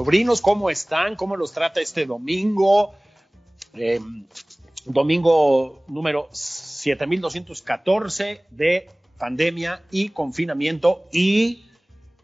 Sobrinos, ¿cómo están? ¿Cómo los trata este domingo? Eh, domingo número 7214 de pandemia y confinamiento y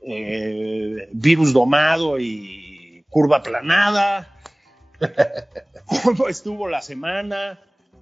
eh, virus domado y curva planada. ¿Cómo estuvo la semana?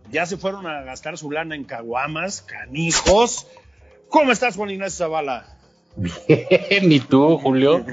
Ya se fueron a gastar su lana en caguamas, canijos. ¿Cómo estás, Juan Ignacio Zavala? Bien, ¿y tú, Julio?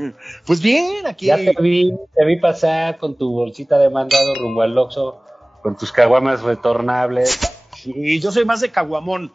Pues bien, aquí. Ya te vi, te vi pasar con tu bolsita de mandado rumbo al Oxxo, con tus caguamas retornables. Y yo soy más de caguamón.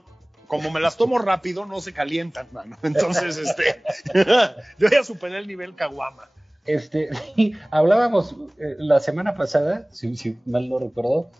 Como me las tomo rápido, no se calientan, mano. Entonces, este, yo ya superé el nivel caguama. Este, hablábamos eh, la semana pasada, si, si mal no recuerdo,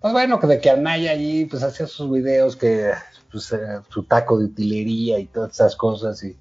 pues bueno, que de que Anaya allí pues hacía sus videos, que pues, eh, su taco de utilería y todas esas cosas, y,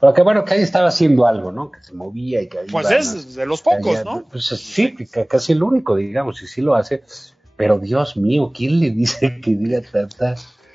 pero que bueno, que ahí estaba haciendo algo, ¿no? Que se movía y que ahí Pues iba, es de los pocos, allá, ¿no? Pues sí, casi el único, digamos, y sí lo hace, pero Dios mío, ¿quién le dice que diga tanta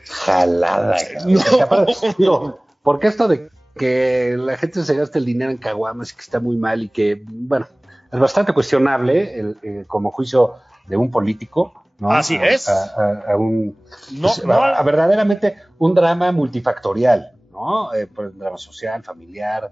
jalada? No. Digo, porque esto de que la gente se gasta el dinero en caguamas y que está muy mal y que, bueno, es bastante cuestionable el, eh, como juicio de un político, ¿no? Así A- es. A, a- a un, No, pues, no, a- a verdaderamente un drama multifactorial, ¿no? Eh, pues, un drama social, familiar,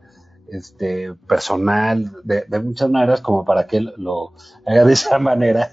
este, personal, de, de muchas maneras, como para que él lo haga de esa manera.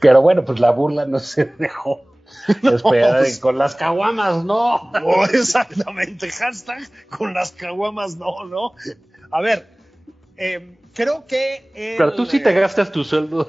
Pero bueno, pues la burla no se dejó esperar pues- con las caguamas, no. Oh, exactamente. Hashtag con las caguamas, no, no. A ver, eh, creo que. el, Pero tú sí te gastas tu sueldo.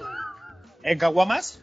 ¿En caguamas?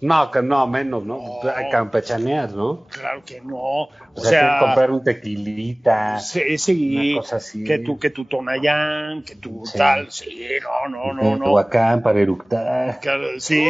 No, que no, menos, ¿no? No. Campechaneas, ¿no? Claro que no. O, O sea, sea, comprar un tequilita. sí, sí. una cosa así. Que tu, que tu Tonayán, que tu Sí. tal. Sí, no, no, no, no. Teotihuacán para eructar. Claro, Sí,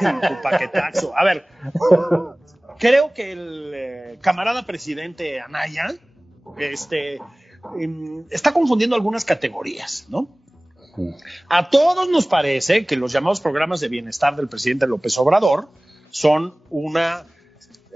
para tu paquetazo. A ver, creo que el eh, camarada presidente Anaya este, em, está confundiendo algunas categorías, ¿no? A todos nos parece que los llamados programas de bienestar del presidente López Obrador son una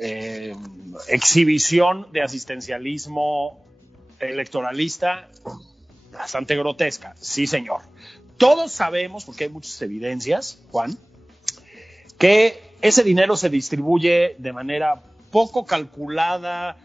eh, exhibición de asistencialismo electoralista bastante grotesca. Sí, señor. Todos sabemos, porque hay muchas evidencias, Juan, que ese dinero se distribuye de manera poco calculada,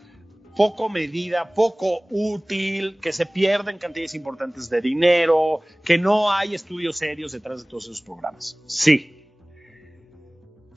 poco medida, poco útil, que se pierden cantidades importantes de dinero, que no hay estudios serios detrás de todos esos programas. Sí.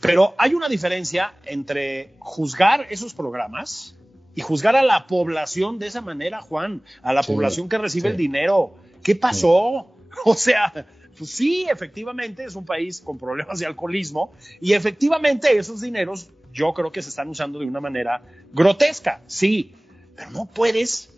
Pero hay una diferencia entre juzgar esos programas y juzgar a la población de esa manera, Juan, a la Sí, población que recibe sí. el dinero. ¿Qué pasó? O sea, pues sí, efectivamente es un país con problemas de alcoholismo y efectivamente esos dineros yo creo que se están usando de una manera grotesca, sí, pero no puedes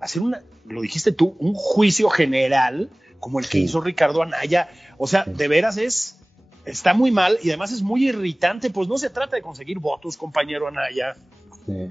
hacer una, lo dijiste tú, un juicio general como el que Sí. hizo Ricardo Anaya. O sea, de veras es, está muy mal y además es muy irritante, pues no se trata de conseguir votos, compañero Anaya. Sí.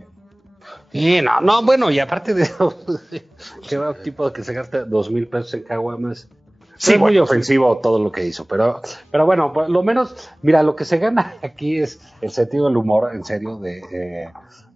Sí, no, no, bueno, y aparte de que va un tipo que se gasta dos mil pesos en caguamas. Sí, muy bueno, ofensivo todo lo que hizo, pero, pero bueno, por lo menos, mira, lo que se gana aquí es el sentido del humor, en serio, de, eh,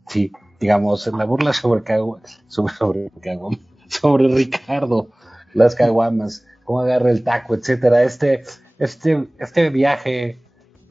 sí, digamos, la burla sobre cagu- sobre, sobre, sobre Ricardo, las caguamas, cómo agarra el taco, etcétera. Este, este, este viaje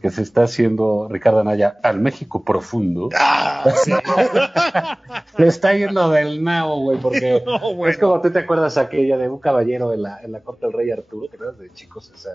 que se está haciendo Ricardo Anaya al México profundo. Ah, sí. Le está yendo del nao, güey, porque No, bueno. es como tú te acuerdas aquella de un caballero en la, en la corte del rey Arturo, que eras de chicos esa...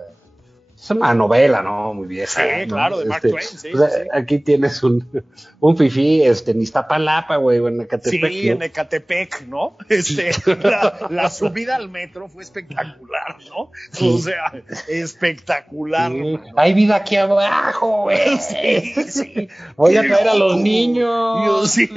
Es una novela, ¿no? Muy vieja. Sí, ¿no? Este, claro, de Mark Twain, sí, o sea, sí, sí. Aquí tienes un, un fifí este, en Iztapalapa, güey, o en Ecatepec. Sí, ¿no? en Ecatepec, ¿no? Este, la, la subida al metro fue espectacular, ¿no? O sea, espectacular. Sí. Hay vida aquí abajo, güey. Sí, sí. Voy a traer a los niños. Yo, sí,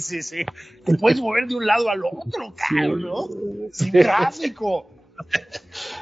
sí, sí. Te puedes mover de un lado al otro, cabrón, ¿no? Sin tráfico.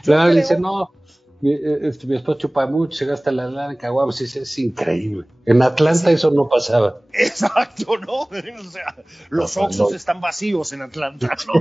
Creo- dice, no, mi, eh, este, mi esposo chupa mucho, se gasta la lana en caguamas. Dice, es increíble. En Atlanta eso no pasaba. Exacto, ¿no? O sea, los No, Oxxos no. están vacíos en Atlanta, ¿no?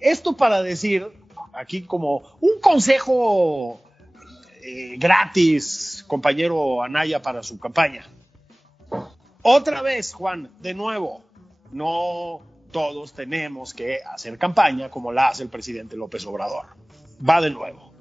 Esto para decir, aquí como un consejo eh, gratis, compañero Anaya, para su campaña. Otra vez, Juan, de nuevo, no todos tenemos que hacer campaña como la hace el presidente López Obrador. Va de nuevo.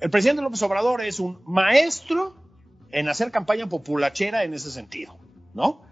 El presidente López Obrador es un maestro en hacer campaña populachera en ese sentido, ¿no?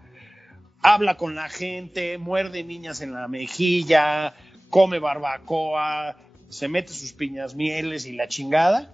Habla con la gente, muerde niñas en la mejilla, come barbacoa, se mete sus piñas mieles y la chingada.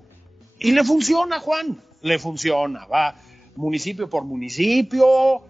Y le funciona, Juan, le funciona. Va municipio por municipio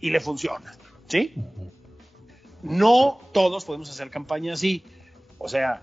y le funciona, ¿sí? No todos podemos hacer campaña así. O sea,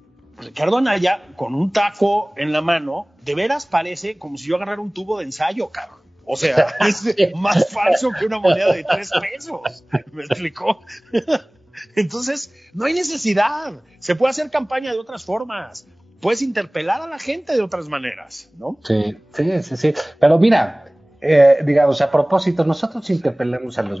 Ricardo Anaya, con un taco en la mano, de veras parece como si yo agarrara un tubo de ensayo, cabrón. O sea, es más falso que una moneda de tres pesos. ¿Me explicó? Entonces, no hay necesidad. Se puede hacer campaña de otras formas. Puedes interpelar a la gente de otras maneras, ¿no? Sí, sí, sí, sí. Pero mira, eh, digamos, a propósito, nosotros interpelamos a los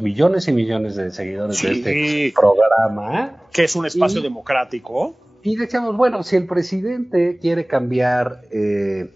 millones y millones de seguidores de este programa Que es un espacio Y- democrático. Y decíamos, bueno, si el presidente quiere cambiar eh,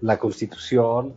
la constitución,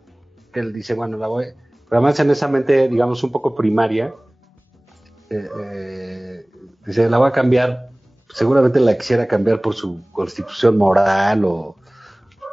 que él dice, bueno, la voy, pero además en esa mente, digamos, un poco primaria, eh, eh, dice, la voy a cambiar, seguramente la quisiera cambiar por su constitución moral o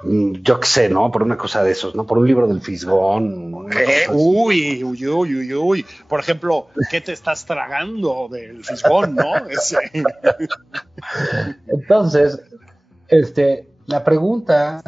yo qué sé, ¿no? Por una cosa de esos, ¿no? Por un libro del Fisgón. ¿Qué? Uy, uy, uy, uy, uy. Por ejemplo, ¿qué te estás tragando del fisgón, no? Ese- Entonces, este, la pregunta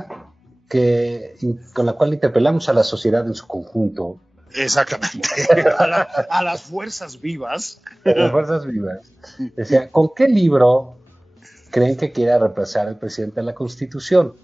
que, con la cual interpelamos a la sociedad en su conjunto, Exactamente. A, la- a las fuerzas vivas. a las fuerzas vivas, decía, ¿con qué libro creen que quiera reemplazar el presidente de la Constitución?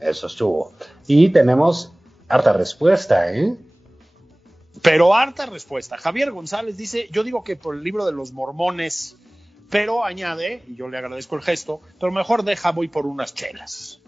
Eso estuvo. Y tenemos harta respuesta, ¿eh? Pero harta respuesta. Javier González dice, yo digo que por el libro de los mormones, pero añade, y yo le agradezco el gesto, pero mejor deja voy por unas chelas.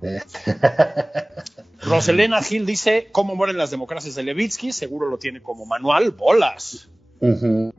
Roselena Gil dice, ¿cómo mueren las democracias de Levitsky? Seguro lo tiene como manual, bolas. José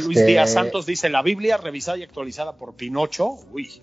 Luis Este- Díaz Santos dice, la Biblia revisada y actualizada por Pinocho. Uy,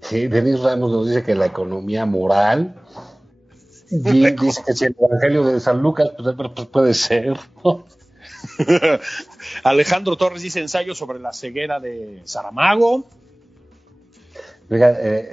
Sí, Denis Ramos nos dice que la economía moral. Jim dice que si el Evangelio de San Lucas, pues, pues puede ser. ¿no? Alejandro Torres dice ensayo sobre la ceguera de Saramago. Oiga, eh,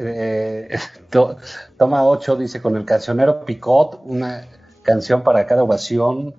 eh, to- toma 8 dice con el cancionero Picot, una canción para cada ovación.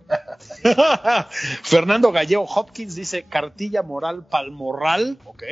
Fernando Gallego Hopkins dice cartilla moral palmorral. Ok.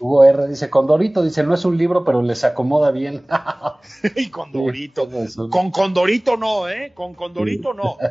Hugo R dice Condorito, dice no es un libro, pero les acomoda bien. y Condorito. Sí. Con Condorito no, ¿eh? Con Condorito no.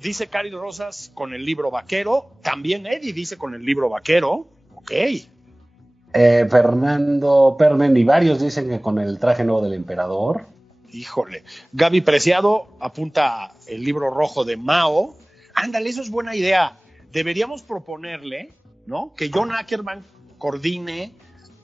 Dice Cari Rosas con el libro vaquero. También Eddie dice con el libro vaquero. Ok. Eh, Fernando Permen y varios dicen que con el traje nuevo del emperador. Híjole. Gaby Preciado apunta el libro rojo de Mao. Ándale, eso es buena idea. Deberíamos proponerle, ¿no? Que John Ackerman coordine,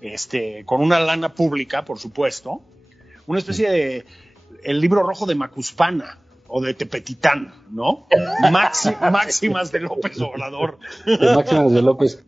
este, con una lana pública, por supuesto, una especie de el libro rojo de Macuspana o de Tepetitán, ¿no? Maxi- máximas de López Obrador. El Máximo de López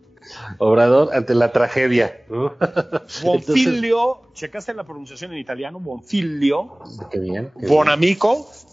Obrador ante la tragedia. ¿no? Bonfilio, ¿checaste la pronunciación en italiano? Bonfilio. Qué bien. qué Bon bien.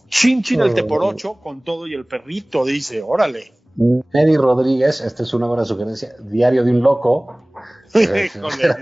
chin chin el Oh. te por ocho con todo y el perrito, dice, órale. Neddy Rodríguez, esta es una buena sugerencia, Diario de un Loco. Híjole.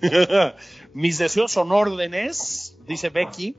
Mis deseos son órdenes, dice Becky.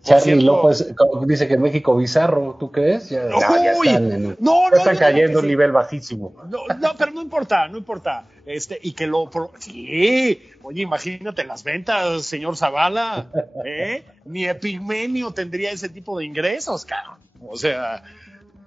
Charlie López dice que en México bizarro, ¿tú crees? Ya, no, ya Uy, están, en- no, están cayendo sí. un nivel bajísimo. No, no, pero no importa, no importa. Este, y que lo. Sí, oye, imagínate las ventas, señor Zavala. ¿eh? Ni Epigmenio tendría ese tipo de ingresos, cabrón. O sea,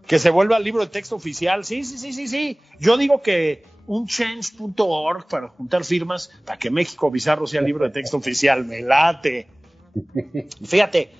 que se vuelva libro de texto oficial. Sí, sí, sí, sí, sí. Yo digo que un change.org para juntar firmas para que México Bizarro sea libro de texto oficial. Me late. Fíjate,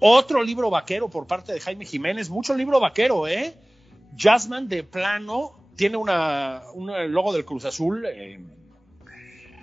otro libro vaquero por parte de Jaime Jiménez, mucho libro vaquero, ¿eh? Jasmine de plano tiene una, un logo del Cruz Azul, eh,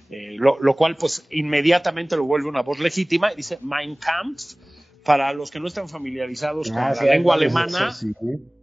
eh, lo, lo cual pues inmediatamente lo vuelve una voz legítima y dice Mein Kampf. Para los que no están familiarizados con Ah, la sí, lengua alemana, sí.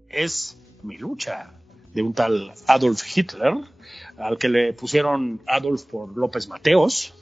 es mi lucha de un tal Adolf Hitler, al que le pusieron Adolf por López Mateos.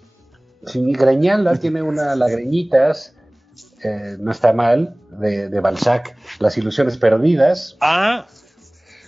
Sí, greñala tiene una lagreñitas, eh, no está mal, de, de Balzac, Las ilusiones perdidas. Ah,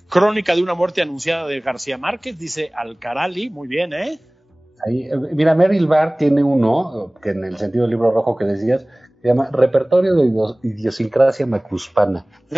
Crónica de una muerte anunciada de García Márquez, dice Alcarali, muy bien, ¿eh? Ahí, eh, mira, Merrill Barr tiene uno, que en el sentido del libro rojo que decías, se llama Repertorio de idio- Idiosincrasia Macuspana.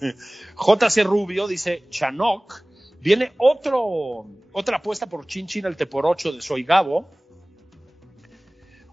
JC Rubio dice Chanok. Viene otro, otra apuesta por Chin Chin el Teporocho de Soy Gabo.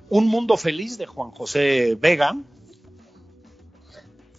Un mundo feliz de Juan José Vega.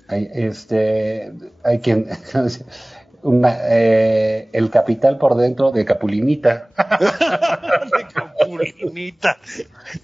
Hay, este, hay quien. una, eh, el capital por dentro de Capulinita. de Capulinita.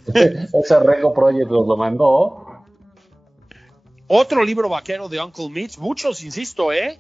Ese Rego Project nos lo mandó. Otro libro vaquero de Uncle Mitch. Muchos, insisto, ¿eh?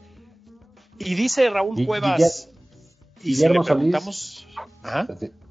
Y dice Raúl Cuevas. Y si le preguntamos. Ajá.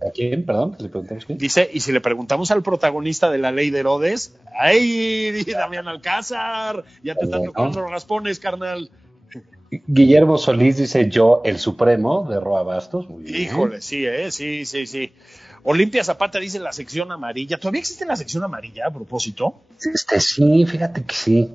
¿A quién? Perdón, le preguntamos quién. Dice, y si le preguntamos al protagonista de la ley de Herodes, ¡ay, Damián Alcázar! Ya te están tocando los raspones, carnal. Guillermo Solís dice yo, el Supremo, de Roa Bastos. Muy bien. Híjole, sí, ¿eh? Sí, sí, sí. Olimpia Zapata dice la sección amarilla. ¿Todavía existe la sección amarilla a propósito? Este sí, fíjate que sí.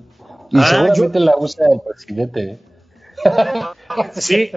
Y Ah, seguramente la usa el presidente. ¿eh? Sí.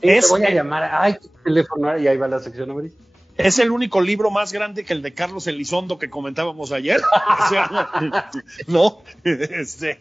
Es, Es, voy a llamar, ay, qué teléfono, y ahí va la sección amarilla. es el único libro más grande que el de Carlos Elizondo que comentábamos ayer. O sea, no, este,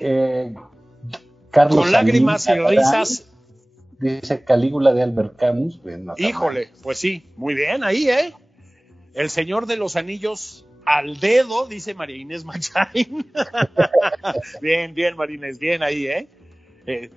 Eh, Carlos con lágrimas y Adán risas. Dice Calígula de Albert Camus. Híjole, pues sí, muy bien ahí, ¿eh? El Señor de los Anillos al dedo, dice María Inés Machain. bien, bien, María Inés, bien ahí, ¿eh? Eh,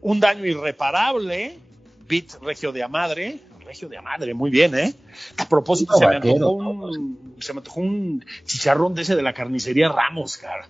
Un daño irreparable, Bit Regio de Amadre. Regio de Amadre, muy bien, ¿eh? A propósito, No, se me, antojó un, se me antojó un chicharrón de ese de la carnicería Ramos, cara.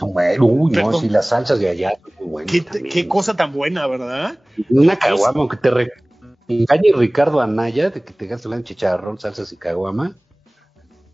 Uy, no, sí, las salsas de allá. son muy buenas Qué, también. qué cosa tan buena, ¿verdad? Una caguama, aunque te re- engañe Ricardo Anaya de que te gastes un chicharrón, salsas y caguama.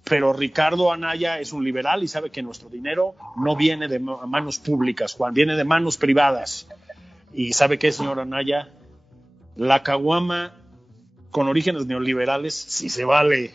pero Ricardo Anaya es un liberal y sabe que nuestro dinero no viene de ma- manos públicas, Juan, viene de manos privadas. Y sabe que, señor Anaya, la caguama con orígenes neoliberales sí se vale.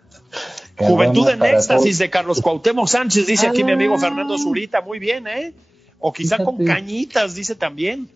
Juventud en éxtasis de Carlos Cuauhtémoc Sánchez, dice aquí mi amigo Ah. Fernando Zurita, muy bien, ¿eh? O quizá con cañitas, dice también.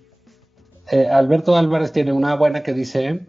Eh, Alberto Álvarez tiene una buena que dice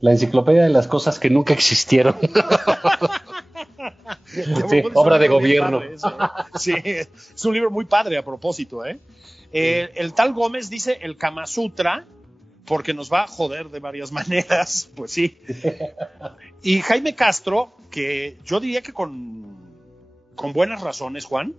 la enciclopedia de las cosas que nunca existieron. Sí, obra de gobierno. ¿eh? Sí, es un libro muy padre a propósito, ¿eh? Eh, el tal Gómez dice el Kama Sutra porque nos va a joder de varias maneras, pues sí. Y Jaime Castro, que yo diría que con, con buenas razones, Juan,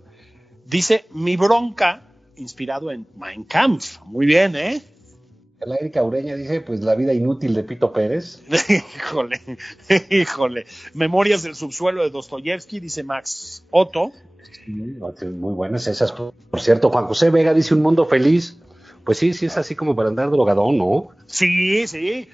dice mi bronca inspirado en Mein Kampf. Muy bien, ¿eh? La Erika Ureña dice, pues la vida inútil de Pito Pérez. híjole, híjole. Memorias del subsuelo de Dostoyevsky, dice Max Otto. Sí, Muy buenas esas. Por cierto, Juan José Vega dice un mundo feliz. Pues sí, sí es así como para andar drogadón, ¿no? Sí, sí.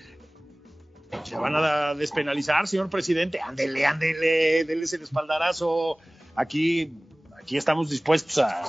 Se van a despenalizar, señor presidente. Ándele, ándele, déles el espaldarazo. Aquí, aquí estamos dispuestos a,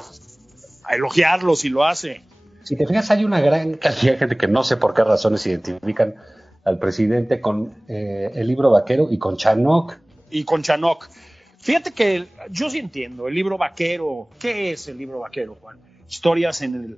a elogiarlo si lo hace. Si te fijas, hay una gran cantidad de gente que no sé por qué razones identifican al presidente con eh, el libro vaquero y con Chanok. Y con Chanok. Fíjate que yo sí entiendo, el libro vaquero, ¿qué es el libro vaquero, Juan? Historias en el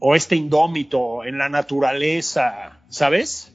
oeste indómito, en la naturaleza, ¿sabes?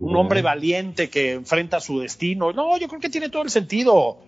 Un hombre valiente que enfrenta su destino. No, yo creo que tiene todo el sentido.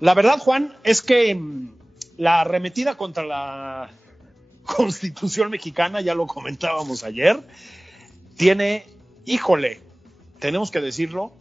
La verdad, Juan, es que mm, la arremetida contra la Constitución mexicana, ya lo comentábamos ayer, tiene, híjole, tenemos que decirlo,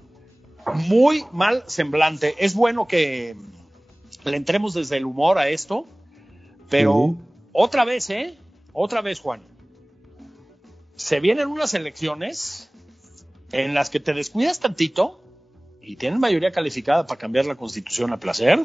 muy mal semblante. Es bueno que le entremos desde el humor a esto, pero otra vez, ¿eh? Otra vez, Juan. Se vienen unas elecciones en las que te descuidas tantito y tienen mayoría calificada para cambiar la constitución a placer.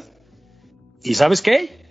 ¿Y sabes qué?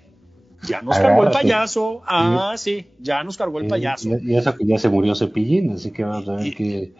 Ya nos cargó el payaso. Ah, sí, ya nos cargó el payaso. Y, eso que ya se murió Cepillín, así que vamos a ver que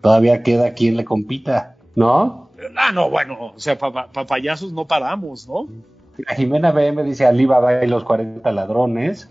todavía queda quien le compita, ¿no? Ah, no, bueno, o sea, para payasos no paramos, ¿no? La Jimena BM dice Alibaba y los 40 ladrones.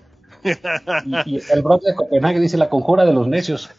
Y, el brote de Copenhague dice La conjura de los necios.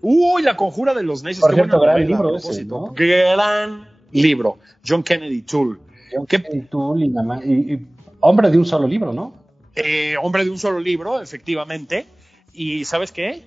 Uy, La conjura de los necios. Por cierto, gran libro ese, Gran libro. John Kennedy Toole. John Kennedy Toole y, hombre de un solo libro, ¿no? Eh, hombre de un solo libro, efectivamente. Y ¿sabes qué?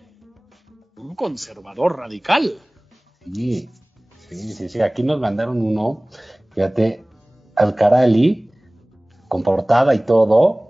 Un conservador radical. Sí, sí, sí, sí. Aquí nos mandaron uno, fíjate, Alcarali, con portada y todo,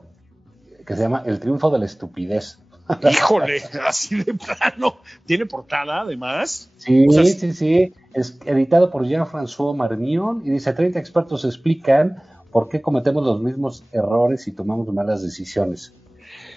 que se llama El triunfo de la estupidez. Híjole, así de plano. ¿Tiene portada además? Sí, sí, sí. Es editado por Jean-François Marmion y dice, 30 expertos explican por qué cometemos los mismos errores y tomamos malas decisiones.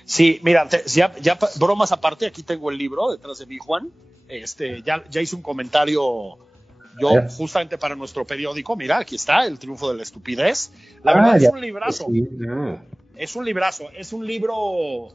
Sí, mira, ya, bromas aparte, aquí tengo el libro detrás de mí, Juan. Este, ya, ya hice un comentario yo justamente para nuestro periódico, mira, aquí está, El triunfo de la estupidez. La verdad ah, es un librazo. Es un librazo, es un libro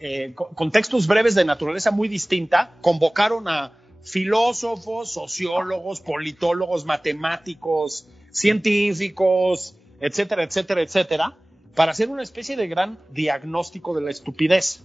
eh, con textos breves de naturaleza muy distinta. Convocaron a filósofos, sociólogos, politólogos, matemáticos, científicos, etcétera, etcétera, etcétera, para hacer una especie de gran diagnóstico de la estupidez.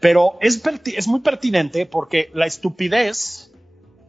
Pero es, es muy pertinente porque la estupidez,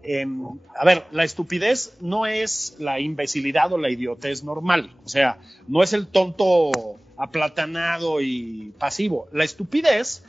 em, a ver, la estupidez no es la imbecilidad o la idiotez normal, o sea, no es el tonto aplatanado y pasivo. La estupidez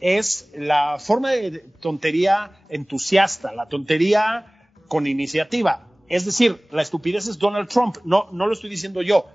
es la forma de tontería entusiasta, la tontería con iniciativa. Es decir, la estupidez es Donald Trump, no, no lo estoy diciendo yo.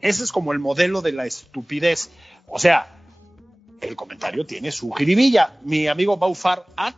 Ese es como el modelo de la estupidez. O sea, el comentario tiene su jiribilla. Mi amigo Baufar At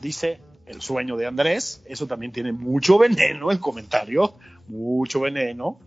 dice el sueño de Andrés. Eso también tiene mucho veneno el comentario, mucho veneno.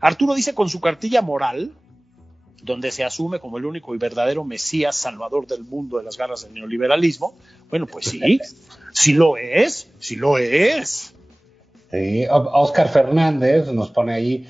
Arturo dice con su cartilla moral, donde se asume como el único y verdadero Mesías salvador del mundo de las garras del neoliberalismo. Bueno, pues sí, sí lo es, sí lo es. Oscar Fernández nos pone ahí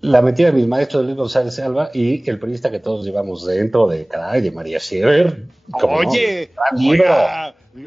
la metida de mis maestros de Luis González Alba y el periodista que todos llevamos dentro de caray, de María Siever. Oye,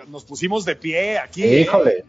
nos pusimos de pie aquí. ¿eh? Híjole,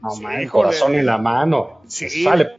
corazón en la mano. Sí, Sale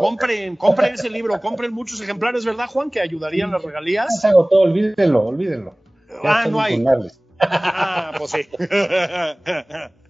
compren, compren ese libro, compren muchos ejemplares, ¿verdad, Juan? Que ayudarían las regalías. Se agotó, olvídenlo, olvídenlo. ah, no hay. Ah, pues sí.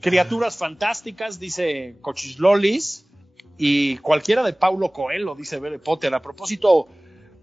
Criaturas fantásticas, dice Cochislolis y cualquiera de Paulo Coelho, dice Bere Potter. A propósito,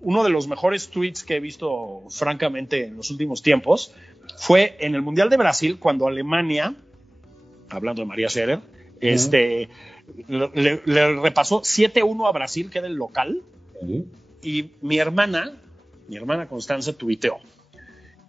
uno de los mejores tweets que he visto, francamente, en los últimos tiempos, fue en el Mundial de Brasil, cuando Alemania, hablando de María Scherer, este, le, repasó 7-1 a Brasil, que era el local, y mi hermana, mi hermana Constanza, tuiteó.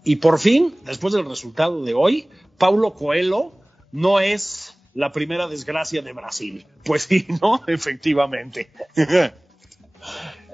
Y por fin, después del resultado de hoy, Paulo Coelho no es la primera desgracia de Brasil. Pues sí, ¿no? Efectivamente.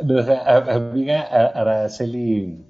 Nuestra amiga Araceli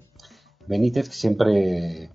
Benítez, que siempre eh,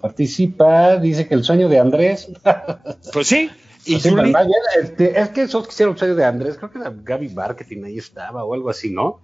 participa, dice que el sueño de Andrés. Pues sí. Y este, es que esos quisieron el sueño de Andrés, creo que era Gaby Marketing ahí estaba o algo así, ¿no?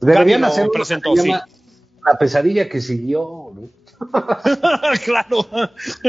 Deberían hacer presentó, sí. la pesadilla que siguió, ¿no? claro.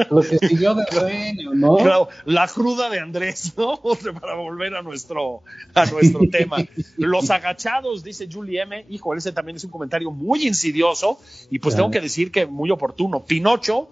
Lo que siguió de sueño, ¿no? Claro, la cruda de Andrés, ¿no? Para volver a nuestro, a nuestro tema. Los agachados, dice Julie M. Hijo, ese también es un comentario muy insidioso y pues tengo que decir que muy oportuno. Pinocho,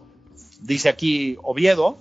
dice aquí Oviedo,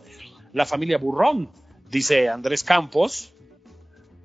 la familia Burrón, dice Andrés Campos.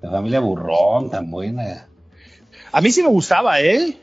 La familia Burrón, tan buena. A mí sí me gustaba, ¿eh?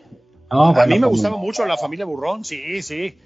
No, a mí me como- gustaba mucho la familia Burrón, sí, sí.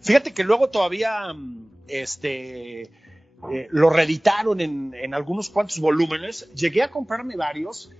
Fíjate que luego todavía mm, este, eh, lo reeditaron en, en algunos cuantos volúmenes. Llegué a comprarme varios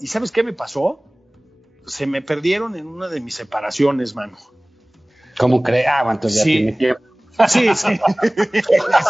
y ¿sabes qué me pasó? Se me perdieron en una de mis separaciones, mano. ¿Cómo cree? Ah, bueno, entonces ya Sí. tiene tiempo. Sí, sí.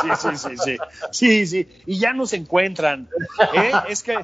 sí, sí, sí, sí. Sí, sí. Y ya no se encuentran. ¿eh? Es que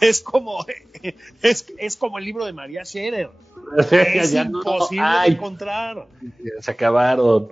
es como, es, es como el libro de María Scherer. Es Ya no- imposible Ay, de encontrar. se acabaron.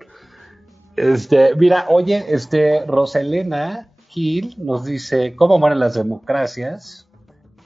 Este, mira, oye, este, Roselena Gil nos dice, ¿cómo mueren las democracias?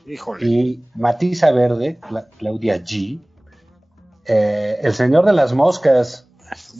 Híjole. Y Matisa Verde, Cla- Claudia G, eh, el señor de las moscas,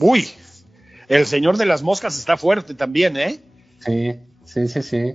Uy, el señor de las moscas está fuerte también, ¿eh? sí, sí, sí, sí.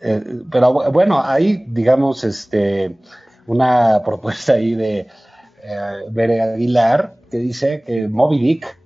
Eh, pero bu- bueno, hay, digamos, este, una propuesta ahí de eh, Bere Aguilar que dice que Moby Dick,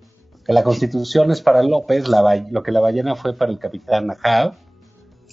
que la constitución es para López, la lo que la ballena fue para el capitán Ahab,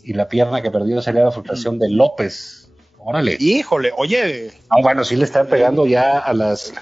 y la pierna que perdió sería la frustración de López. Órale. Híjole, oye, No, bueno, sí le están pegando ya a las,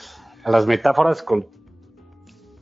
a las metáforas con,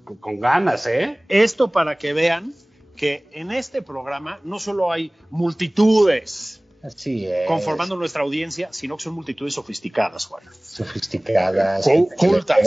con, con ganas, ¿eh? esto para que vean que en este programa no solo hay multitudes Así es. conformando nuestra audiencia, sino que son multitudes sofisticadas, Juan. sofisticadas, que le cultas.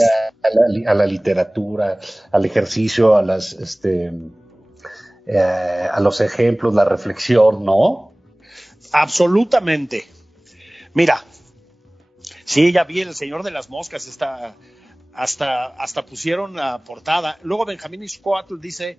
la, a la literatura, al ejercicio, a las, este, eh, a los ejemplos, la reflexión, ¿no? Absolutamente. Mira, sí, ya vi el señor de las moscas, está, hasta, hasta pusieron la portada. Luego Benjamín Iscoatl dice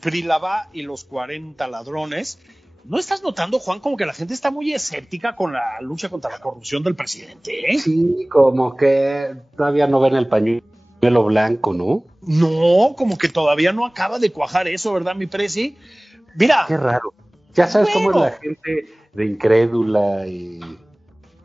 Prilabá y los 40 ladrones. ¿No estás notando, Juan, como que la gente está muy escéptica con la lucha contra la corrupción del presidente? ¿eh? Sí, como que todavía no ven el pañuelo blanco, ¿no? No, como que todavía no acaba de cuajar eso, ¿verdad, mi presi? Mira, Qué raro. Ya sabes cómo es la gente de incrédula y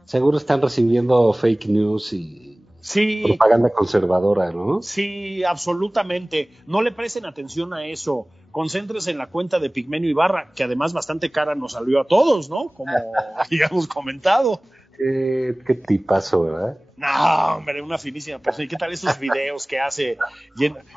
seguro están recibiendo fake news y sí, propaganda conservadora, ¿no? Sí, absolutamente. No le presten atención a eso. Concéntrese en la cuenta de Pigmenio Ibarra, que además bastante cara nos salió a todos, ¿no? Como habíamos comentado. Qué, qué tipazo, ¿verdad? No, hombre, una finísima persona. ¿Y qué tal esos videos que hace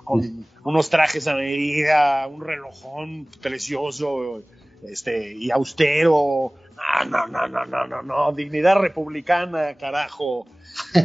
con unos trajes a medida, un relojón precioso este, y austero? No, no, no, no, no, no, no. Dignidad republicana, carajo.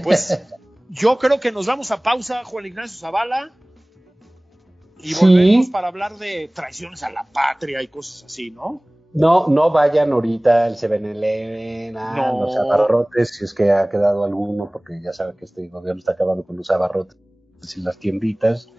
Pues yo creo que nos vamos a pausa, Juan Ignacio Zavala. Y Sí. volvemos para hablar de traiciones a la patria y cosas así, ¿no? No, no vayan ahorita al 7-Eleven, a No. los abarrotes, si es que ha quedado alguno, porque ya sabe que este gobierno está acabando con los abarrotes y las tienditas.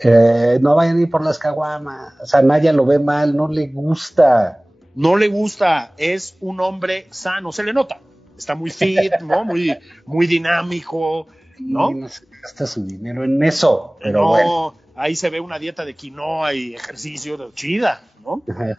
Eh, no vayan a ir por las caguamas. O sea, Naya lo ve mal, no le gusta. no le gusta, es un hombre sano, se le nota. Está muy fit, ¿no? Muy, muy dinámico, no se gasta su dinero en eso. Pero no, bueno. Ahí se ve una dieta de quinoa y ejercicio de chida, ¿no? Ajá.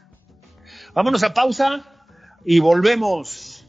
Vámonos a pausa y volvemos.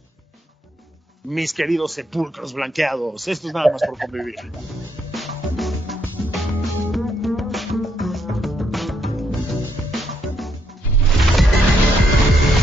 Mis queridos sepulcros blanqueados. Esto es nada más por convivir.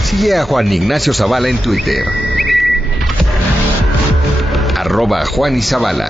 Sigue a Juan Ignacio Zavala en Twitter. Arroba Juan y Zavala.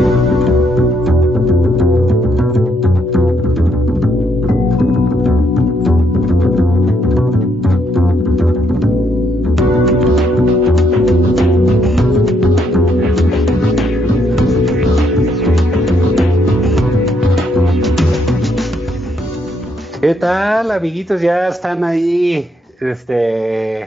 Amiguitos? Ya están ahí, este,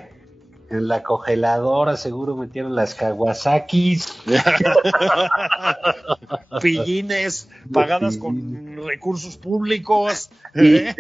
en la congeladora, seguro metieron las Kawasakis. Pillines pagadas con recursos públicos. ¿eh?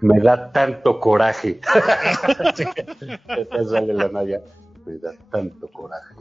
Me da tanto coraje. ¿Qué te sale la Naya? Me da tanto coraje.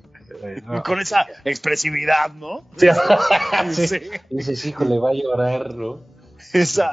Y con esa expresividad, ¿no? Sí. Sí. Dices, hijo, le va a llorar, ¿no? Esa,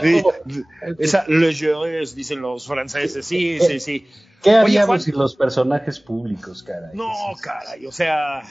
sí, esa legereuse, dicen los franceses. Sí, sí, sí. ¿Qué Oye, haríamos Juan- sin los personajes públicos, caray? No, caray, o sea,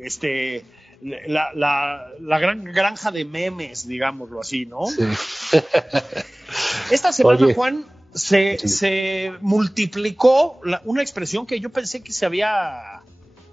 este, la, la, la gran granja de memes, digámoslo así, ¿no? Sí. Esta semana, Oye. Juan, se, Sí. se multiplicó la- una expresión que yo pensé que se había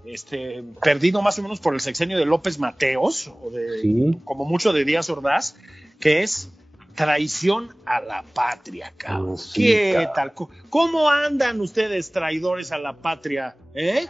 este, perdido más o menos por el sexenio de López Mateos, o de, Sí. como mucho de Díaz Ordaz, que es traición a la patria, cabrón. Oh, sí, ¿Qué cabrón. tal? ¿Cómo- ¿Cómo andan ustedes traidores a la patria? ¿Eh?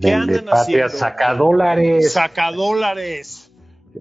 ¿Qué De, de andan patria haciendo? sacadólares. Sacadólares.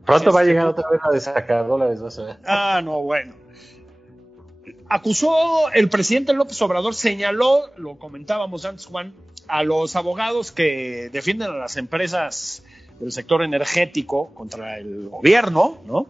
Pronto va a Sí, llegar otra vez la de sacadólares, vas a ver. Ah, no, bueno. Acusó el presidente López Obrador, señaló, lo comentábamos antes, Juan, a los abogados que defienden a las empresas del sector energético contra el gobierno, ¿no?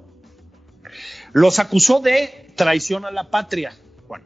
Los acusó de traición a la patria, Juan.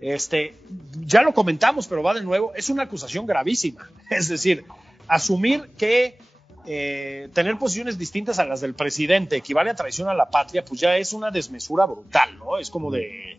Este, ya lo comentamos, pero va de nuevo, es una acusación gravísima. Es decir, asumir que eh, tener posiciones distintas a las del presidente equivale a traición a la patria, pues ya es una desmesura brutal, ¿no? Es como de,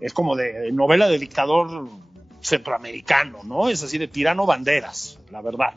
es como de novela de dictador centroamericano, ¿no? Es así de tirano banderas, la verdad.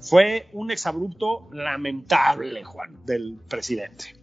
Fue un exabrupto lamentable, Juan, del presidente.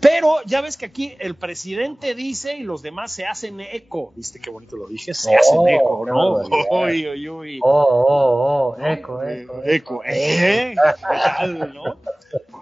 Pero ya ves que aquí el presidente dice y los demás se hacen eco. ¿Viste qué bonito lo dije? Se Oh, hacen eco, qué ¿no? Uy, uy, uy. Oh, oh, oh, eco, Eh, eco. eco, ¿eh? ¿Qué tal, no?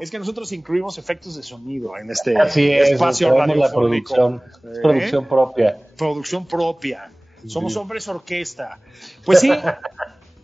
Es que nosotros incluimos efectos de sonido en este Así es, espacio la producción, es ¿Eh? producción propia. Producción propia. Somos hombres orquesta. Pues sí.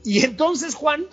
Y entonces, Juan,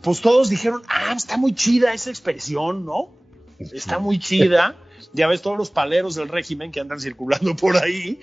pues todos dijeron, ah, está muy chida esa expresión, ¿no? Está muy chida. Ya ves todos los paleros del régimen que andan circulando por ahí.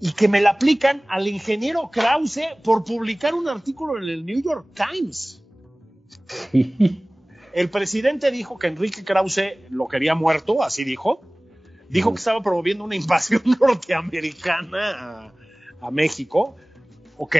Y que me la aplican al ingeniero Krause por publicar un artículo en el New York Times. El presidente dijo que Enrique Krause lo quería muerto, así dijo. Dijo que estaba promoviendo una invasión norteamericana a, a México. Ok,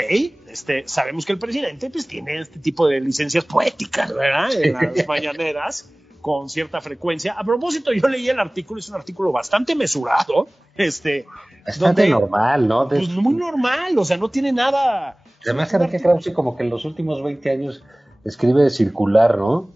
este, sabemos que el presidente pues, tiene este tipo de licencias poéticas, ¿verdad? En las mañaneras, con cierta frecuencia. A propósito, yo leí el artículo, es un artículo bastante mesurado. Este, Bastante donde- normal, ¿no? De- Pues muy normal, o sea, no tiene nada. Además, que Enrique Krause como que en los últimos 20 años escribe circular, ¿no?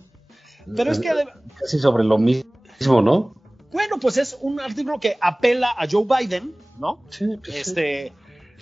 Pero es que Casi sobre lo mismo, ¿no? Bueno, pues es un artículo que apela a Joe Biden, ¿no? Sí, pues sí. Este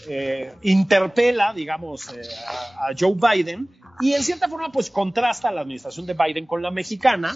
eh, interpela, digamos, eh, a, a Joe Biden y en cierta forma, pues contrasta la administración de Biden con la mexicana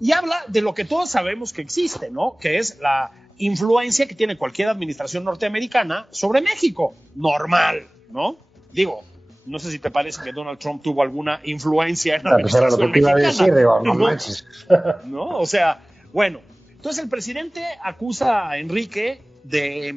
y habla de lo que todos sabemos que existe, ¿no? Que es la influencia que tiene cualquier administración norteamericana sobre México. Normal, ¿no? Digo, no sé si te parece que Donald Trump tuvo alguna influencia en la pues era lo que administración mexicana. no. O sea, bueno, entonces el presidente acusa a Enrique de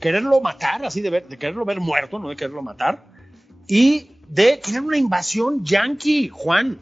quererlo matar, así de, ver- de quererlo ver muerto, no de quererlo matar, y de que era una invasión yanqui, Juan.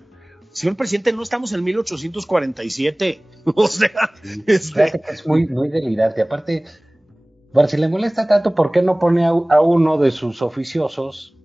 Señor presidente, no estamos en 1847. O sea, este, que es muy, muy delirante. Aparte, bueno, si le molesta tanto, ¿por qué no pone a, a uno de sus oficiosos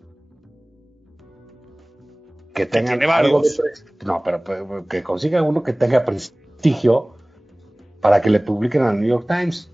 que tenga tiene algo de No, pero, pero que consiga uno que tenga prestigio para que le publiquen al New York Times.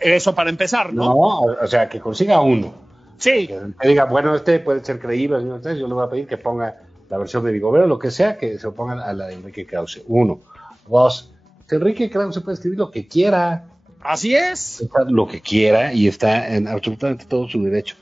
eso para empezar, ¿no? No, o sea, que consiga uno. Sí, Que, que diga, bueno, este puede ser creíble, New York Times, yo le voy a pedir que ponga la versión de Vigobero, lo que sea, que se opongan a la de Enrique Krause. Uno. Dos. Enrique Krause puede escribir lo que quiera, así es. lo que quiera y está en absolutamente todo su derecho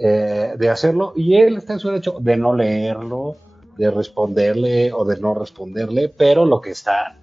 eh, de hacerlo y él está en su derecho de no leerlo, de responderle o de no responderle, pero lo que está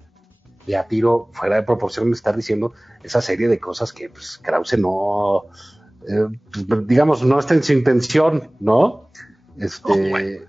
de a tiro fuera de proporción estar diciendo esa serie de cosas que pues, Krause no, eh, pues, digamos, no está en su intención, ¿no? Este, Oh, de-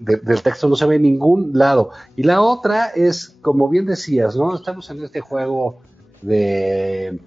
de- del texto no se ve en ningún lado. Y la otra es, como bien decías, ¿no? Estamos en este juego de,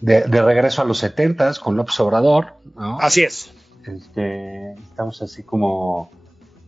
de, de regreso a los setentas con López Obrador, ¿no? Así es. Este, estamos así como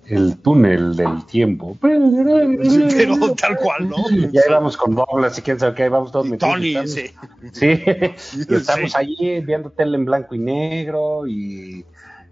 el túnel del tiempo. Pero tal cual, ¿no? Y ahí vamos con Douglas y quién sabe qué, ahí vamos todos Y metidos. Tony, Estamos- sí. Sí, y estamos Sí. allí viendo tele en blanco y negro y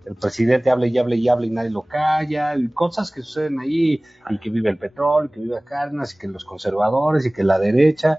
el presidente habla y habla y habla y nadie lo calla, y cosas que suceden ahí, y que vive el petróleo, y que vive Cárdenas, y que los conservadores, y que la derecha.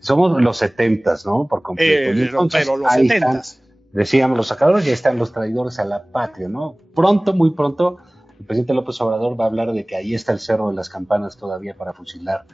Somos los setentas, ¿no? Por completo. Eh, Y pero, entonces, pero los ahí están, setentas. decíamos los sacadores, ya están los traidores a la patria, ¿no? Pronto, muy pronto, el presidente López Obrador va a hablar de que ahí está el cerro de las campanas todavía para fusilar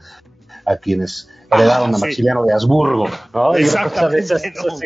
a quienes heredaron Ah, a. Maximiliano de Habsburgo, ¿no? Exactamente. ¿no?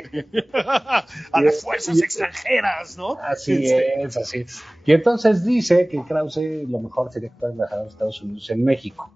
A las fuerzas extranjeras, ¿no? Así Este, es, así. Y entonces dice que Krause lo mejor sería que fuera embajador de Estados Unidos en México.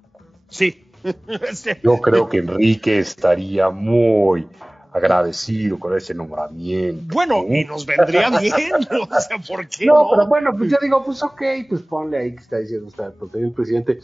Sí. Este, Yo creo que Enrique estaría muy agradecido con ese nombramiento. bueno, y nos vendría bien, o sea, ¿por qué No, no? pero bueno, pues yo digo, pues ok, pues ponle ahí que está diciendo usted, porque el presidente.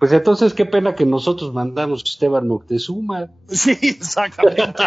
Pues entonces qué pena que nosotros mandamos a Esteban Moctezuma. Sí, exactamente.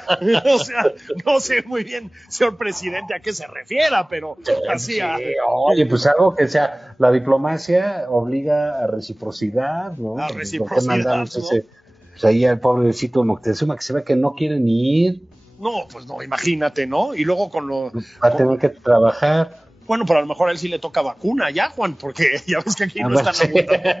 ¿no? O sea, no sé muy bien, señor presidente, a qué se refiera, pero así a- Sí, oye, pues algo que sea, la diplomacia obliga a reciprocidad, ¿no? A ¿Por qué reciprocidad, mandamos ¿no? ese- pues ahí al pobrecito Moctezuma que se ve que no quiere ni ir, No, pues no, imagínate, ¿no? Y luego con lo. va a tener que trabajar. Bueno, pero a lo mejor a él sí le toca vacuna ya, Juan, porque ya ves que aquí Ah, no están abundando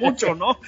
mucho, ¿no?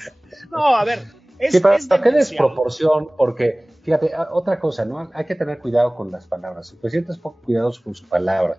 No, a ver. Es, Sí, pero es qué desproporción, porque, fíjate, a- otra cosa, ¿no? Hay que tener cuidado con las palabras. El presidente es poco cuidadoso con su palabra,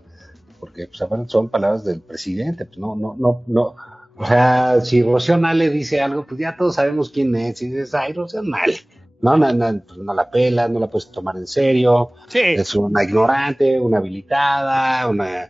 porque pues, son palabras del presidente, pues no, no, no, no. O sea, si Rocío Nale dice algo, pues ya todos sabemos quién es, y dices, ay, Rocío Nale. No, no, no, pues, no la pela, no la puedes tomar en serio, Sí, es una ignorante, una habilitada, una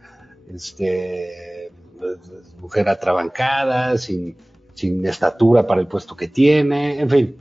este, mujer atrabancada, sin, sin estatura para el puesto que tiene, en fin,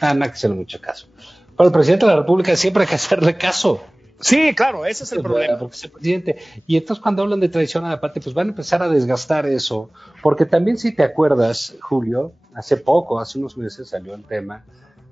nada, hay que hacerle mucho caso. Para el presidente de la República siempre hay que hacerle caso. sí, claro, ese es el problema. Porque es el presidente. Y entonces cuando hablan de traición a la patria, pues van a empezar a desgastar eso. Porque también si te acuerdas, Julio, hace poco, hace unos meses salió el tema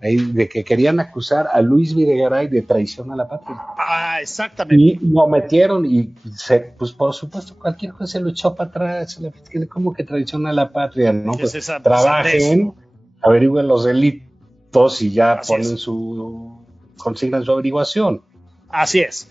ahí de que querían acusar a Luis Videgaray de traición a la patria. Ah, exactamente. Y lo metieron y se, pues por supuesto cualquier juez se lo echó para atrás. ¿Cómo que traición a la patria? ¿no? ¿Qué es Pues esa trabajen, averigüen los delitos y ya Así ponen es. su, consignan su averiguación. Así es.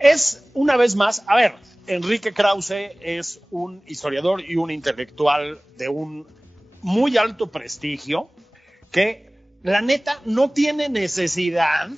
Es una vez más, a ver, Enrique Krause es un historiador y un intelectual de un muy alto prestigio que la neta no tiene necesidad,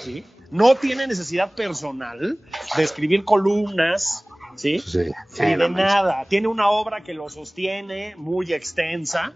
¿sí? No tiene necesidad personal de escribir columnas, ¿sí? Sí, Ni de nada. Tiene una obra que lo sostiene muy extensa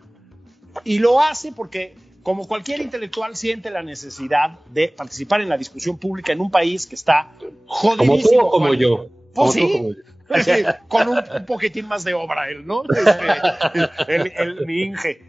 y lo hace porque, como cualquier intelectual, siente la necesidad de participar en la discusión pública en un país que está Como tú jodidísimo. o como Juan. yo. Pues Como sí. como yo. Sí, con un, un poquitín más de obra él, ¿no? Este, el, el- mi Inge.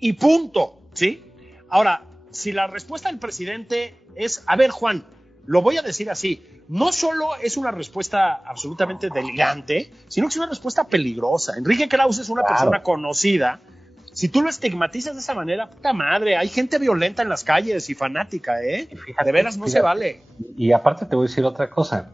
Y punto, ¿sí? Ahora, si la respuesta del presidente es, a ver, Juan, lo voy a decir así, no solo es una respuesta absolutamente delirante, sino que es una respuesta peligrosa. Enrique Krause es una Claro. persona conocida. Si tú lo estigmatizas de esa manera, puta madre, hay gente violenta en las calles y fanática, ¿eh? Fíjate, de veras no se vale. Y aparte te voy a decir otra cosa.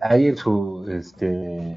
Hay en su, este,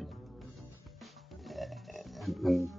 en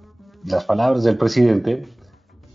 las palabras del presidente,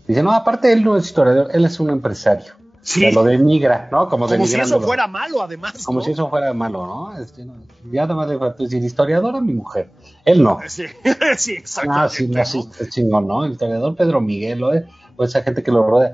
dice, no, aparte él no es historiador, él es un empresario. Sí. Lo denigra, ¿no? Como, Como si eso fuera malo, además. Como ¿no? si eso fuera malo, ¿no? Este, no, Ya nada más le faltó decir, historiador a mi mujer. Él no. Sí, sí, Ah, exactamente. sí, no, sí, está chingón, ¿no? El historiador Pedro Miguel, o, o esa gente que lo rodea.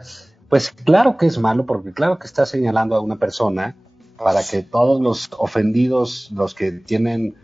Pues claro que es malo, porque claro que está señalando a una persona para que todos los ofendidos, los que tienen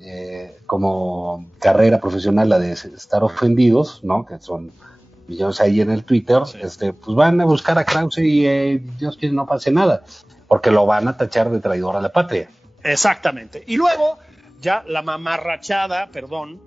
eh, como carrera profesional la de estar ofendidos, ¿no? Que son millones ahí en el Twitter, este, pues van a buscar a Krause y eh, Dios quiere no pase nada, porque lo van a tachar de traidor a la patria. Exactamente. Y luego, ya la mamarrachada, perdón,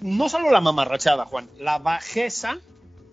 no solo la mamarrachada, Juan, la bajeza,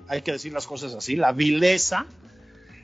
hay que decir las cosas así, la vileza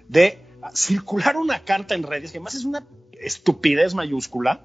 de circular una carta en redes, que además es una estupidez mayúscula,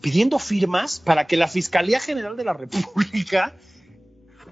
pidiendo firmas para que la Fiscalía General de la República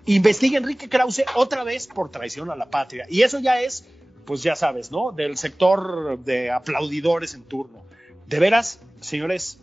investigue a Enrique Krause otra vez por traición a la patria. Y eso ya es, pues ya sabes, ¿no? Del sector de aplaudidores en turno. De veras, señores,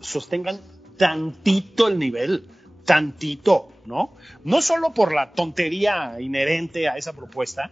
sostengan tantito el nivel, tantito, ¿no? No solo por la tontería inherente a esa propuesta,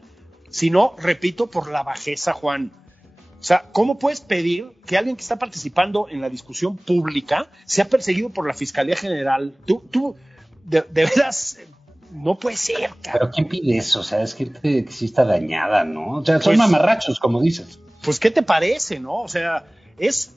sino, repito, por la bajeza, Juan. O sea, ¿cómo puedes pedir que alguien que está participando en la discusión pública sea perseguido por la Fiscalía General? Tú, tú, de veras, no puede ser, Pero cabrón. ¿quién pide eso? O sea, es que sí está dañada, ¿no? O sea, son Pues- mamarrachos, como dices. Pues, ¿qué te parece, no? O sea, es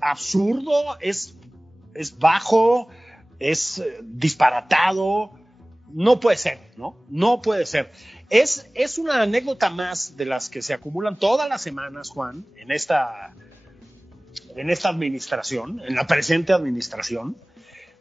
absurdo, es, es bajo, es eh, disparatado. No puede ser, ¿no? No puede ser. Es, es una anécdota más de las que se acumulan todas las semanas, Juan, en esta, en esta administración, en la presente administración,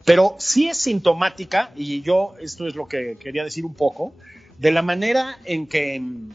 pero sí es sintomática, y yo esto es lo que quería decir un poco, de la manera en que mm,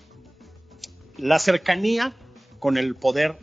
la cercanía con el poder,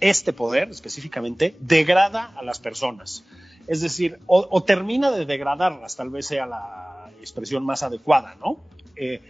este poder específicamente, degrada a las personas. Es decir, o, o termina de degradarlas, tal vez sea la expresión más adecuada, ¿no? Eh,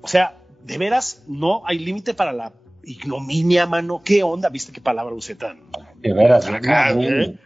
o sea, de veras no hay límite para la ignominia, mano. ¿Qué onda? ¿Viste qué palabra usé tan? De veras. Acá, ¿eh?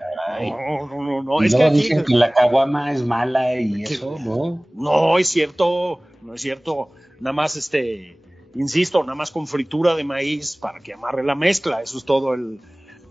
No, no, no, no. Y Es que aquí, dicen que la caguama es mala y eso, ¿no? no es cierto, no es cierto. Nada más, este, insisto, nada más con fritura de maíz para que amarre la mezcla. Eso es todo el,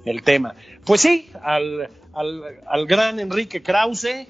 el tema. Pues sí, al, al, al gran Enrique Krause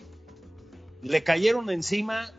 le cayeron encima,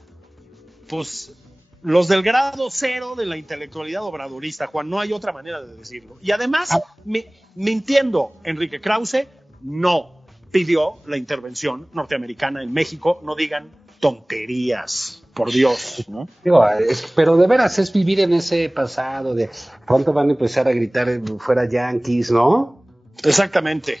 pues, los del grado cero de la intelectualidad obradorista, Juan. No hay otra manera de decirlo. Y además, mi- mintiendo, Enrique Krause no pidió la intervención norteamericana en México. No digan tonterías, por Dios, ¿no? Digo, es- pero de veras es vivir en ese pasado de pronto van a empezar a gritar eh, fuera yankees, ¿no? Exactamente.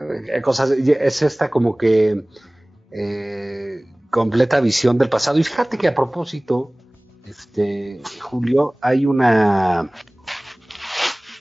Eh, cosas, es esta como que eh, completa visión del pasado. Y fíjate que a propósito, este Julio, hay una,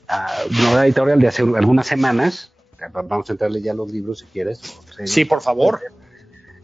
ah, una editorial de hace algunas semanas. Vamos a entrarle ya a los libros si quieres. Sí, por favor.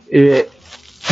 Eh,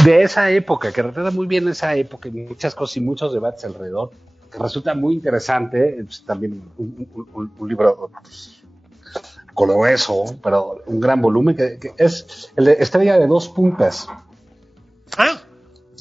de esa época, que retrata muy bien esa época y muchas cosas y muchos debates alrededor, que resulta muy interesante, es también un, un- un- un libro pues, grueso, pero un gran volumen, que, que es el de Estrella de dos puntas, Ah,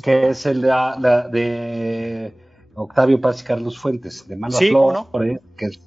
que es el de, la- de Octavio Paz y Carlos Fuentes, de Mano Sí, ¿cómo no? Que es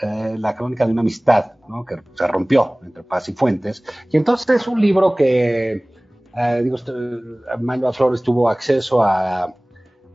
eh, la crónica de una amistad, ¿no? que se rompió entre Paz y Fuentes. Y entonces es un libro que, eh, digo, este, Malva Flores tuvo acceso a, a-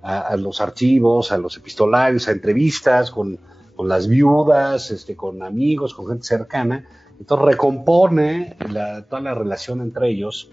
a los archivos, a los epistolarios, a entrevistas con, con las viudas, este, con amigos, con gente cercana. Entonces recompone la- toda la relación entre ellos.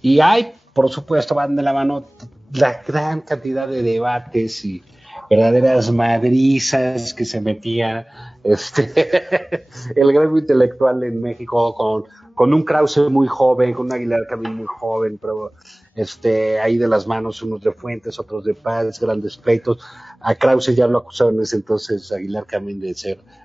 Y hay, por supuesto, van de la mano la gran cantidad de debates y verdaderas madrizas que se metía este, el gremio intelectual en México con, con un Krause muy joven, con un Aguilar también muy joven, pero este, ahí de las manos unos de Fuentes, otros de Paz, grandes pleitos. A Krause ya lo acusaron en ese entonces Aguilar Camín de ser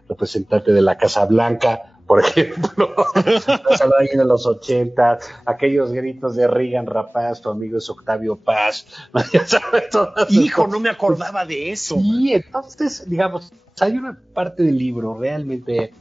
representante de la Casa Blanca, por ejemplo. Pasado ahí de los 80, aquellos gritos de Reagan Rapaz, tu amigo es Octavio Paz. Ya sabes, hijo, no me acordaba de eso. Sí, entonces, digamos, hay una parte del libro realmente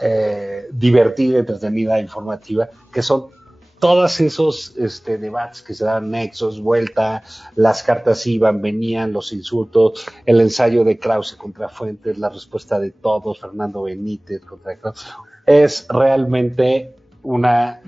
eh, divertida, entretenida, informativa, que son todos esos este, debates que se dan nexos, vuelta, las cartas iban, venían, los insultos, el ensayo de Krause contra Fuentes, la respuesta de todos, Fernando Benítez contra Krause, es realmente una,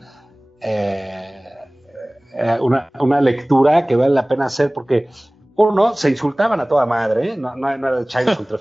eh, eh, una, una lectura que vale la pena hacer porque uno, se insultaban a toda madre, ¿eh? no, no, no era Chávez contra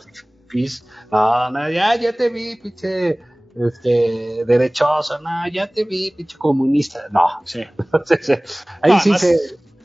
Fis, no, no, ya, ya te vi, pinche este, derechoso, no, ya te vi, pinche comunista, no. Sí. Entonces, ahí No, sí se,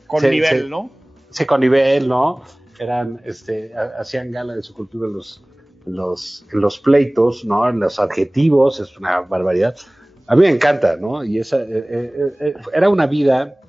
Con se- nivel, se- ¿no? se con nivel, ¿no? Eran, este, ha- hacían gala de su cultura en los, los, pleitos, ¿no? En los adjetivos, es una barbaridad. A mí me encanta, ¿no? Y esa, eh, eh, eh, era una vida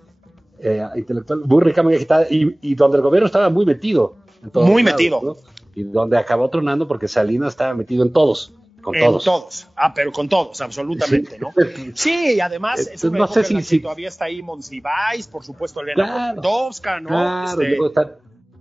eh, intelectual muy rica, muy agitada, y, y donde el gobierno estaba muy metido. en todos Muy lados, metido. ¿no? Y donde acabó tronando porque Salinas estaba metido en todos, con en todos. todos. Ah, pero con todos, absolutamente, ¿no? Sí, y además es Entonces, una no sé si- todavía está ahí Monsiváis, por supuesto Elena. Poniatowska, ¿no? Claro, Este, luego están-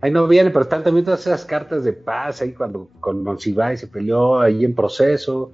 ahí no viene, pero están también todas esas cartas de paz ahí cuando con Monsiváis se peleó ahí en proceso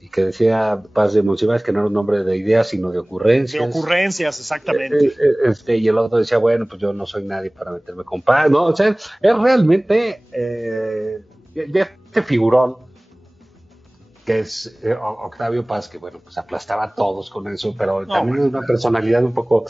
y que decía paz de Monsiváis que no era un nombre de ideas sino de de ocurrencias. ocurrencias, exactamente. Eh, eh, este, y el otro decía, bueno, pues yo no soy nadie para meterme con paz, ¿no? O sea, es realmente eh, de este figurón que es eh, Octavio Paz, que bueno, pues aplastaba a todos con eso, pero No, también bueno. es una personalidad un poco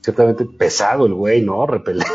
ciertamente pesado el güey, ¿no? Repelente.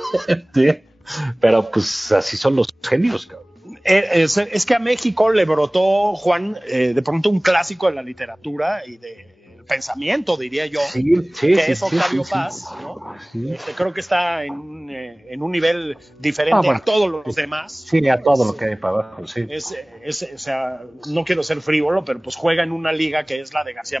Pero pues así son los genios, cabrón. Eh, Es, es que a México le brotó, Juan, eh, de pronto un clásico de la literatura y del pensamiento, diría yo, Sí, sí, que sí, es Octavio. Paz, ¿no? Este, creo que está en, un, eh, en un nivel diferente Ah, bueno. a todos los demás. Sí, a todo lo que hay para abajo, sí. Es, es- o sea, no quiero ser frívolo, pero pues juega en una liga que es la de García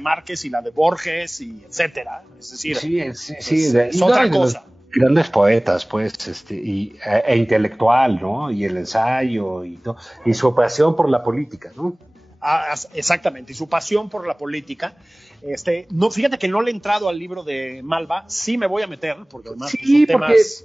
Márquez y la de Borges y etcétera. Es decir, es- de- es y otra cosa. Grandes poetas, pues, este, y, e, e intelectual, ¿no? Y el ensayo y todo, y su pasión por la política, ¿no? Ah, exactamente, y su pasión por la política. Este, no, fíjate que no le he entrado al libro de Malva, sí me voy a meter, porque además pues, Sí, son porque temas.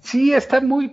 sí, está muy,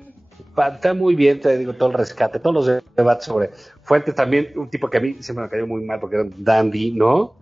está muy bien, te digo, todo el rescate, todos los debates sobre Fuentes también, un tipo que a mí siempre me cayó muy mal porque era un dandy, ¿no?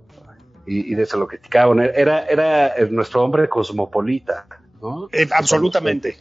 Y, y de eso lo criticaban, era, era eh, nuestro hombre cosmopolita, ¿no? Eh, absolutamente.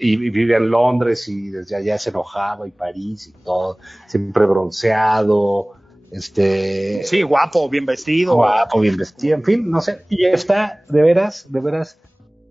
y, y vivía en Londres y desde allá se enojaba y París y todo, siempre bronceado, este Sí, guapo, bien vestido. guapo, bien vestido, en fin, no sé, y está de veras, de veras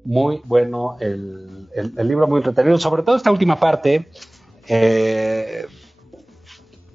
muy bueno el, el- el libro, muy entretenido, sobre todo esta última parte, eh,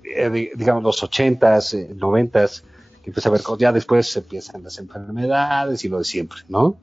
eh, di- digamos los ochentas, eh, noventas, que empieza a ver ya después empiezan las enfermedades y lo de siempre, ¿no?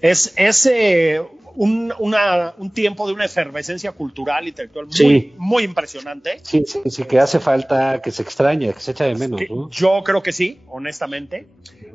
Es, es eh, un, una- un tiempo de una efervescencia cultural y intelectual muy, Sí. muy impresionante. Sí, sí, sí, que hace falta, que se extraña, que se echa de menos, Que ¿no? Yo creo que sí, honestamente.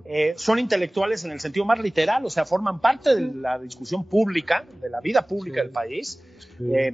Eh, son intelectuales en el sentido más literal, o sea, forman parte de la discusión pública, de la vida pública del país. Eh,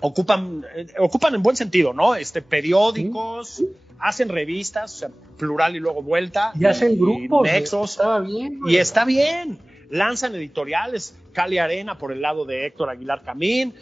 ocupan, eh, ocupan en buen sentido, ¿no? Este, periódicos, hacen revistas, o sea, plural y luego vuelta. Y hacen grupos. nexos. Estaba bien. Y está bien. Lanzan editoriales, Cali Arena por el lado de Héctor Aguilar Camín,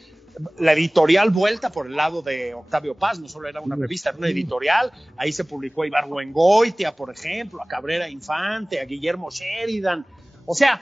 la editorial Vuelta por el lado de Octavio Paz, no solo era una revista, era una editorial. Ahí se publicó a Ibargüengoitia, por ejemplo, a Cabrera Infante, a Guillermo Sheridan. O sea,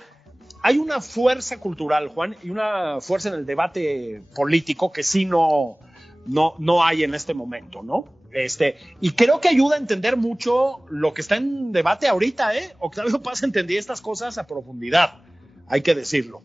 hay una fuerza cultural, Juan, y una fuerza en el debate político que sí no, no, no hay en este momento, ¿no? Este, y creo que ayuda a entender mucho lo que está en debate ahorita, ¿eh? Octavio Paz entendía estas cosas a profundidad, hay que decirlo.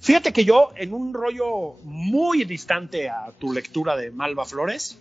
Fíjate que yo, en un rollo muy distante a tu lectura de Malva Flores,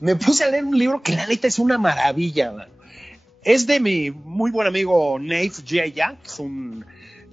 me puse a leer un libro que la neta es una maravilla. Es de mi muy buen amigo Nate J. Jack, un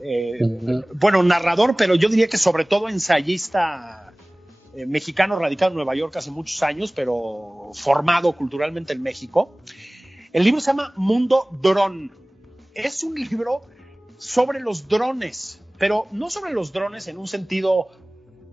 eh, Ujú. bueno, narrador, pero yo diría que sobre todo ensayista eh, mexicano radicado en Nueva York hace muchos años, pero formado culturalmente en México. El libro se llama Mundo Dron. Es un libro sobre los drones, pero no sobre los drones en un sentido,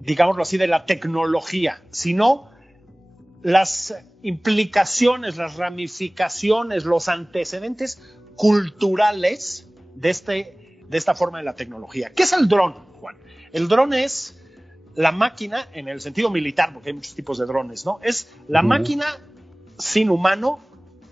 digámoslo así, de la tecnología, sino las implicaciones, las ramificaciones, los antecedentes culturales de, este, de esta forma de la tecnología. ¿Qué es el dron, Juan? El dron es la máquina, en el sentido militar, porque hay muchos tipos de drones, ¿no? Es la máquina sin humano,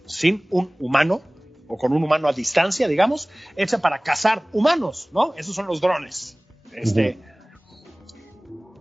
sin un humano, o con un humano a distancia, digamos, hecha para cazar humanos, ¿no? Esos son los drones. Este,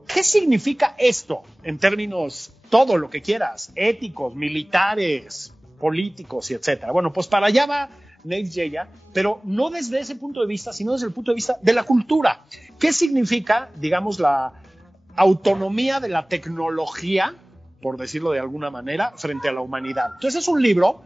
¿Qué significa esto en términos todo lo que quieras, éticos, militares, políticos y etcétera? Bueno, pues para allá va Nate Yeya, pero no desde ese punto de vista, sino desde el punto de vista de la cultura. ¿Qué significa, digamos, la autonomía de la tecnología, por decirlo de alguna manera, frente a la humanidad? Entonces es un libro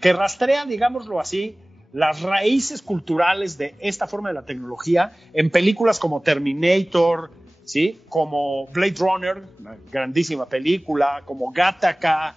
que rastrea, digámoslo así, las raíces culturales de esta forma de la tecnología en películas como Terminator, ¿sí? como Blade Runner, una grandísima película, como Gattaca,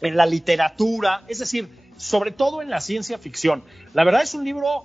en la literatura, es decir, sobre todo en la ciencia ficción. La verdad es un libro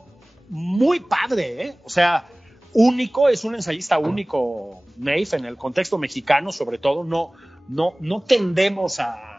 muy padre, ¿eh? o sea, único, es un ensayista único, Nave, en el contexto mexicano, sobre todo, no, no, no tendemos a,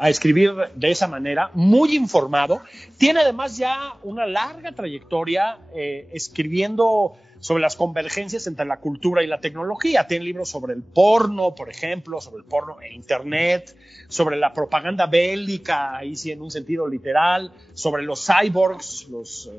a escribir de esa manera, muy informado. Tiene además ya una larga trayectoria eh, escribiendo sobre las convergencias entre la cultura y la tecnología. Tiene libros sobre el porno, por ejemplo, sobre el porno e Internet, sobre la propaganda bélica, ahí sí en un sentido literal, sobre los cyborgs, los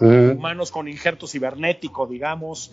eh, humanos con injerto cibernético, digamos.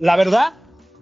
La verdad,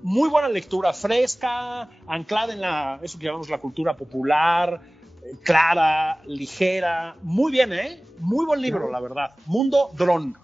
muy buena lectura, fresca, anclada en la, eso que llamamos la cultura popular, clara, ligera. Muy bien, ¿eh? Muy buen libro, la verdad. Mundo Dron.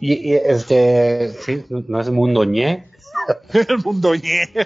Y, y, este, sí, no es mundo ñe. El mundo ñe.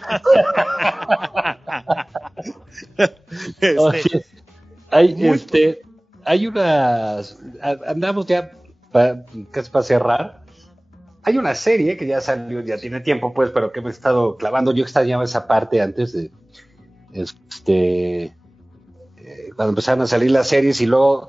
Este, Oye, hay, muy- este, hay unas, a- andamos ya pa- casi para cerrar. Hay una serie que ya salió, ya tiene tiempo, pues, pero que me he estado clavando. Yo extrañaba esa parte antes de, este, cuando empezaron a salir las series y luego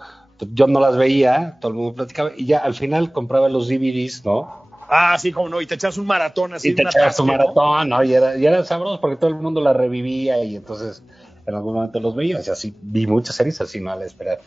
yo no las veía, todo el mundo platicaba y ya al final compraba los DVDs, ¿no? ah, sí, como no, y te echas un maratón así. y te un atasque, ¿no? maratón, ¿no? Y era, y era sabroso porque todo el mundo la revivía y entonces en algún momento los veía. O sea, sí, vi muchas series así, no al esperar.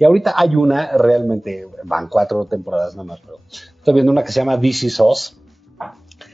Y ahorita hay una, realmente, van cuatro temporadas nada más, pero estoy viendo una que se llama Is Us.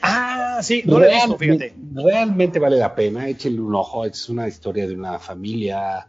Ah, sí, no he visto, fíjate. realmente vale la pena, échenle un ojo. Es una historia de una familia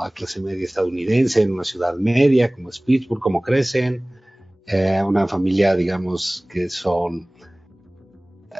a clase media estadounidense en una ciudad media como es Pittsburgh, cómo crecen. Eh, una familia, digamos, que son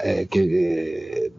eh, que eh,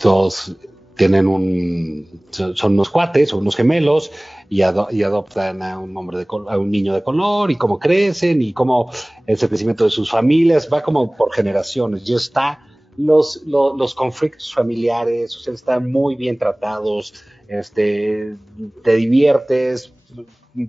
todos tienen un son, unos cuates o unos gemelos y, ado- y adoptan a un hombre de a un niño de color y cómo crecen y cómo el crecimiento de sus familias va como por generaciones ya está los, lo- los conflictos familiares o están muy bien tratados este te diviertes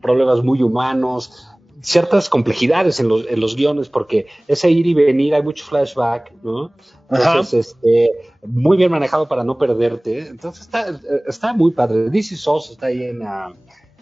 problemas muy humanos ciertas complejidades en los, en los guiones porque ese ir y venir hay mucho flashback ¿no? Entonces, este, muy bien manejado para no perderte. Entonces está, está muy padre. DC SOS está ahí en, ah,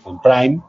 en Prime.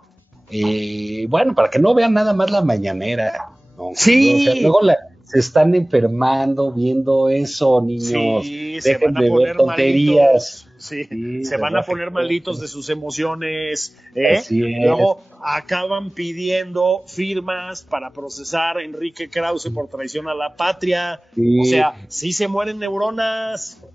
Y bueno, para que no vean nada más la mañanera. ¿no? Sí. O sea, luego la- se están enfermando viendo eso, niños. Sí, se van a de ver poner tonterías. malitos. Sí, Sí, se van a poner malitos de sus emociones. ¿eh? Luego acaban pidiendo firmas para procesar a Enrique Krause por traición a la patria. Sí. O sea, sí se mueren neuronas.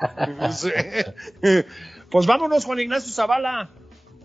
Pues vámonos, Juan Ignacio Zavala.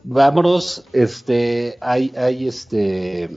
Vámonos, este, hay, hay este,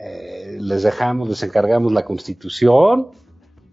eh, les dejamos, les encargamos la constitución,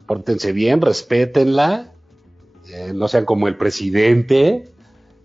pórtense bien, respétenla, eh, no sean como el presidente,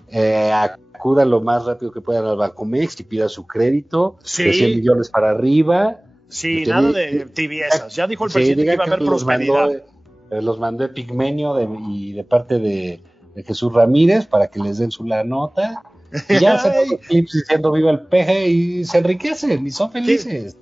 eh, acudan lo más rápido que puedan al Bancomex y pidan su crédito, Sí. de 100 millones para arriba. Sí, nada de tibiezas. Ya dijo el presidente que iba a haber los mandó, prosperidad. eh, los mandó Epigmenio de- y de parte de, de Jesús Ramírez para que les den su la nota. Y ya ponen clips diciendo viva el peje y se enriquecen y son felices.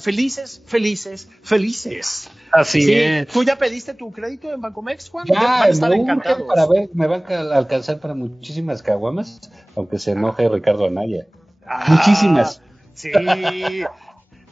Felices, felices, felices. Así Sí, es. ¿Tú ya pediste tu crédito en Bancomex, Juan? Ya, van a estar encantados. para ver, me van a alcanzar para muchísimas caguamas, aunque se enoje Ricardo Anaya. Ah, Muchísimas. Sí.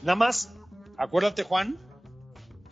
Nada más, acuérdate, Juan,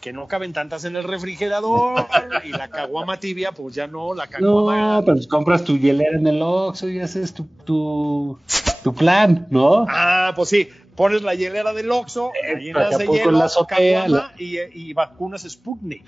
que no caben tantas en el refrigerador y la caguama tibia, pues ya no, la caguama. No, pero pues compras tu hielera en el Oxxo y haces tu, tu, tu plan, ¿no? Ah, pues sí, pones la hielera del Oxxo, la llenas de hielo, la azotea, caguama y, y vacunas Sputnik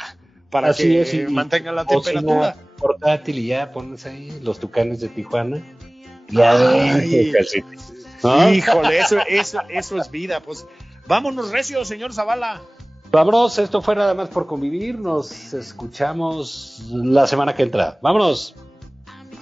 para Así que es, y- mantenga la temperatura. portátil y ya pones ahí los tucanes de Tijuana. Ya. ¿no? Híjole, eso, eso, eso es vida. Pues vámonos recio, señor Zavala. Vámonos, esto fue nada más por convivir. Nos escuchamos la semana que entra. Vámonos.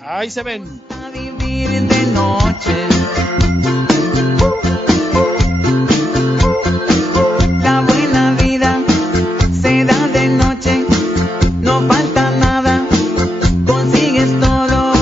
Ahí se ven. A vivir de noche. La buena vida se da de noche. No falta nada. Consigues todo.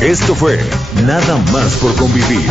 Esto fue Nada más por convivir.